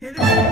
Hit it.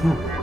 Hmm.